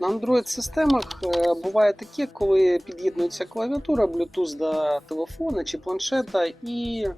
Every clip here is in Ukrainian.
На Android-системах е, буває таке, коли під'єднується клавіатура Bluetooth до телефона чи планшета і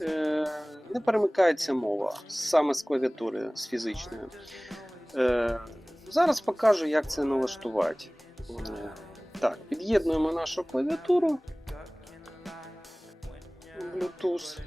е, не перемикається мова саме з клавіатури, з фізичної. Е, зараз покажу, як це налаштувати. Так, під'єднуємо нашу клавіатуру Bluetooth.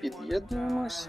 Під'єднуємось.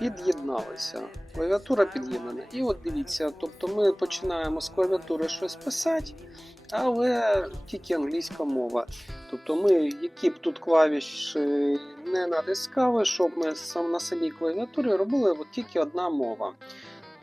Під'єдналися. Клавіатура під'єднана. І от дивіться, тобто ми починаємо з клавіатури щось писати, але тільки англійська мова. Тобто ми, які б тут клавіші не натискали, щоб ми сам на самій клавіатурі робили от тільки одна мова.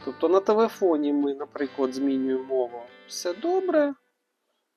Тобто на телефоні ми, наприклад, змінюємо мову. Все добре.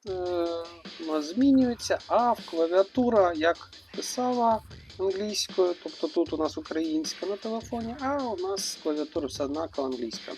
Е, змінюється, а в клавіатура, як писала англійською, тобто тут у нас українська на телефоні, а у нас клавіатура все однакова англійська.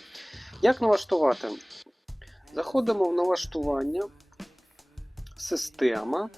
Як налаштувати? Заходимо в налаштування, система,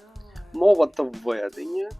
мова та введення.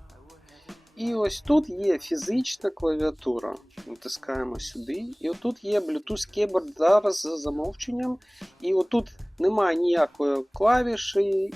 І ось тут є фізична клавіатура. Натискаємо сюди. І отут є Bluetooth Keyboard зараз за замовченням. І отут немає ніякої клавіші,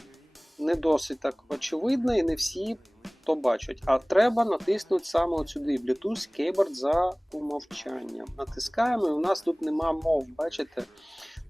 не досить так очевидно, і не всі то бачать. А треба натиснути саме сюди Bluetooth Keyboard за умовчанням. Натискаємо, і у нас тут нема мов, бачите?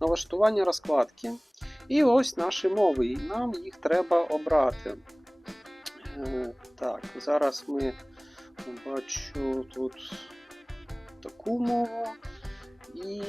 Налаштування розкладки. І ось наші мови. І нам їх треба обрати. Е, Так, зараз ми бачу тут таку мову. І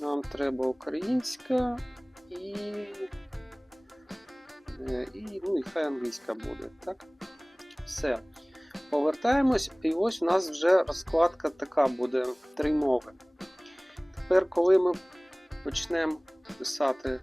нам треба українська і, е, і, ну, і хай англійська буде. Так? Все. Повертаємось, і ось у нас вже розкладка така буде три мови. Тепер, коли ми почнемо писати,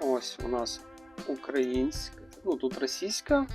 ось у нас українська, ну тут російська.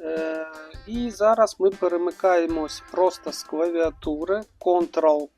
Е, і зараз ми перемикаємось просто з клавіатури Ctrl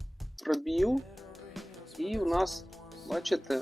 пробіл. І у нас, бачите,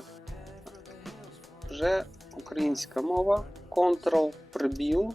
вже українська мова, Ctrl пробіл.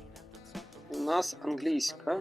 У нас англійська.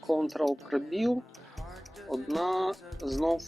Ctrl пробіл. Одна знов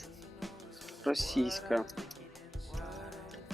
російська.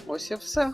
Ось і все.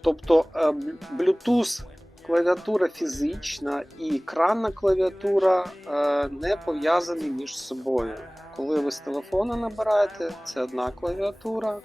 Тобто е, Bluetooth клавіатура фізична і екранна клавіатура е, не пов'язані між собою. Коли ви з телефона набираєте, це одна клавіатура.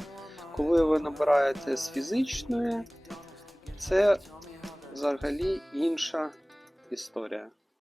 Коли ви набираєте з фізичної, це взагалі інша історія.